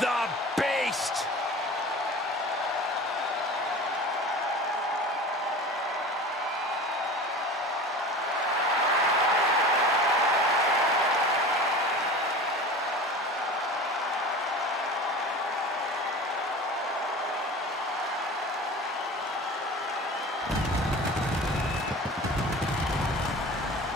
the beast.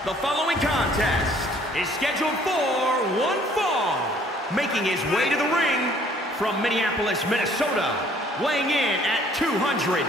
The following contest is scheduled for one fall. Making his way to the ring from Minneapolis, Minnesota, weighing in at 295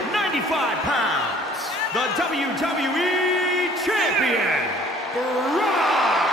pounds, the WWE Champion, Brock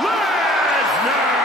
Lesnar!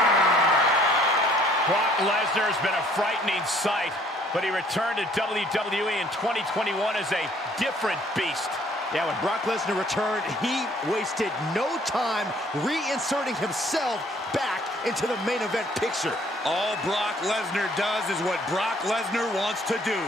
Brock Lesnar has been a frightening sight, but he returned to WWE in 2021 as a different beast. Yeah, when Brock Lesnar returned, he wasted no time reinserting himself back into the main event picture. All Brock Lesnar does is what Brock Lesnar wants to do.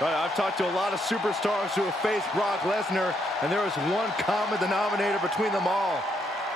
I've talked to a lot of superstars who have faced Brock Lesnar, and there is one common denominator between them all.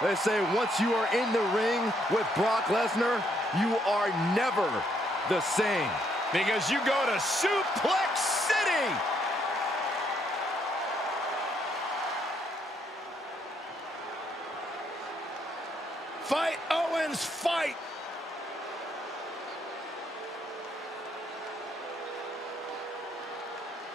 They say once you are in the ring with Brock Lesnar, you are never the same. Because you go to Suplex City. Fight, Owens, fight.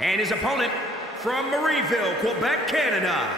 And his opponent from Marieville, Quebec, Canada,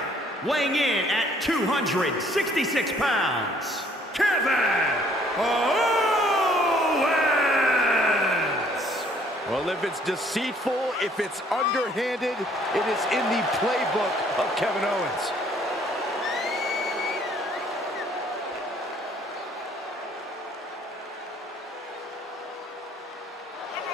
weighing in at 266 pounds, Kevin Owens! Well, if it's deceitful, if it's underhanded, it is in the playbook of Kevin Owens.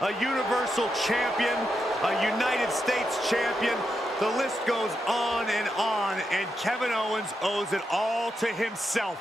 a Universal Champion, a United States Champion. The list goes on and on, and Kevin Owens owes it all to himself.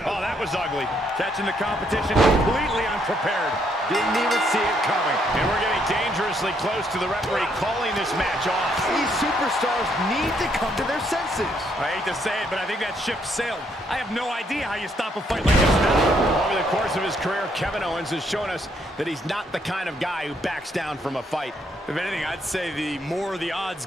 Oh, that was ugly. Catching the competition completely unprepared. Didn't even see it coming. And we're getting dangerously close to the referee calling this match off. These superstars need to come to their senses. I hate to say it, but I think that ship sailed. I have no idea how you stop a fight like this now. Over the course of his career, Kevin Owens has shown us that he's not the kind of guy who backs down from a fight. If anything, I'd say the more the odds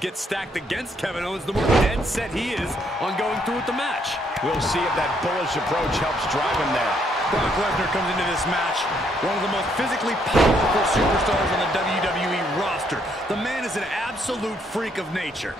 get stacked against Kevin Owens, the more dead set he is on going through with the match. We'll see if that bullish approach helps drive him there. Brock Lesnar comes into this match, one of the most physically powerful superstars on the WWE roster. The man is an absolute freak of nature.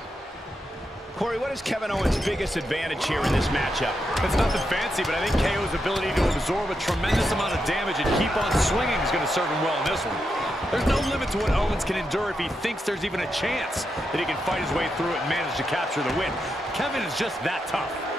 Corey, what is Kevin Owens' biggest advantage here in this matchup? It's nothing fancy, but I think KO's ability to absorb a tremendous amount of damage and keep on swinging is going to serve him well in this one. There's no limit to what Owens can endure if he thinks there's even a chance that he can fight his way through it and manage to capture the win. Kevin is just that tough.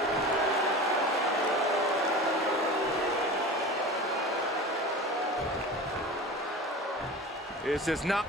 This is not...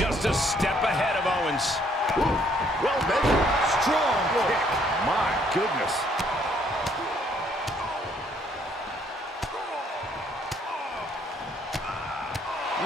Just a step ahead of Owens. Ooh, well measured. Strong kick. My goodness.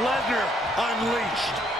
Lesnar unleashed.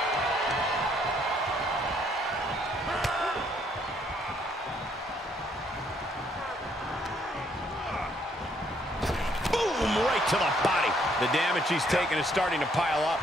The damage he's taken is starting to pile up.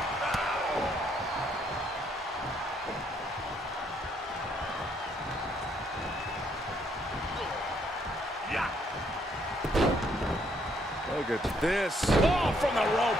Yeah. Look at this. Oh, from the rope.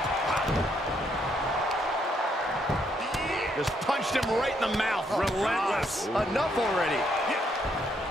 Just punched him right in the mouth. Oh, Relentless. Enough already.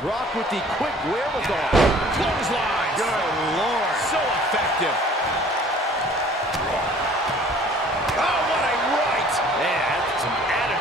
Brock with the quick wherewithal. Clotheslines. Good Lord. So effective.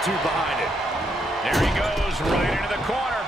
Attitude behind it. There he goes, right into the corner.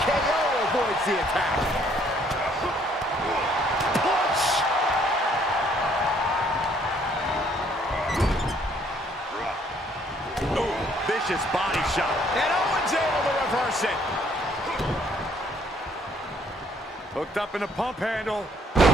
KO avoids the attack. Punch. Ooh, vicious body shot. And Owens able to reverse it. Hooked up in a pump handle. And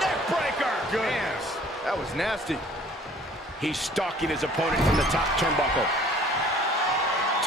neck breaker. Goodness, that was nasty. He's stalking his opponent from the top turnbuckle.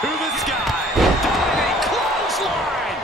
To the sky. Diving clothesline.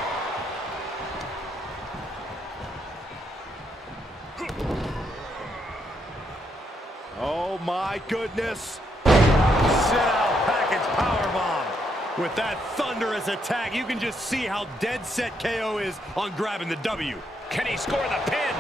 Oh my goodness. Sit out package powerbomb. With that thunderous attack, you can just see how dead set KO is on grabbing the W. Can he score the pin?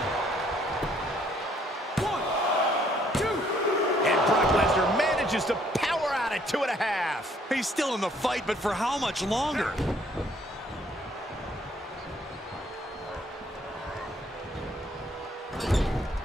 One, two. And Brock Lesnar manages to power out at two and a half. He's still in the fight, but for how much longer?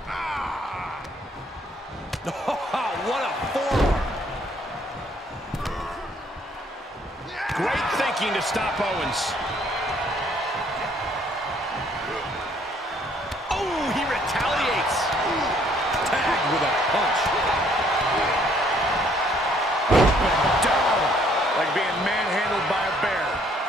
Ah! what a forearm. Great thinking to stop Owens.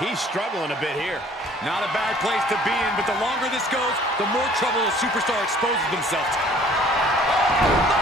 He's struggling a bit here. Not a bad place to be in, but the longer this goes, the more trouble a superstar exposes themselves to.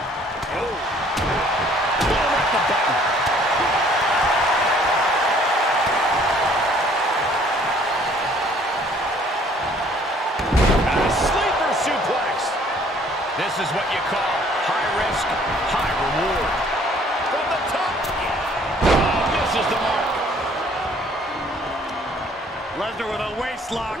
Lesnar with a waist lock.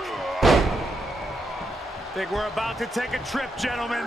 Think we're about to take a trip, gentlemen.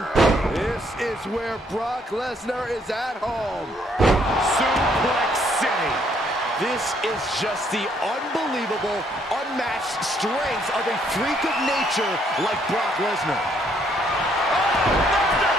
This is where Brock Lesnar is at home. Suplex City. This is just the unbelievable, unmatched strength of a freak of nature like Brock Lesnar.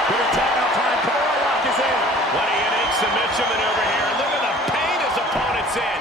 Good attack out time. Kimura lock is in. What a unique submission maneuver here. Look at the pain his opponent's in.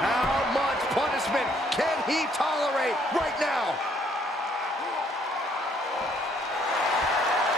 How much punishment can he tolerate right now?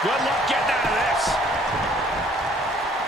Good luck getting out of this.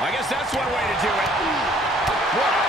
I guess that's one way to do it. What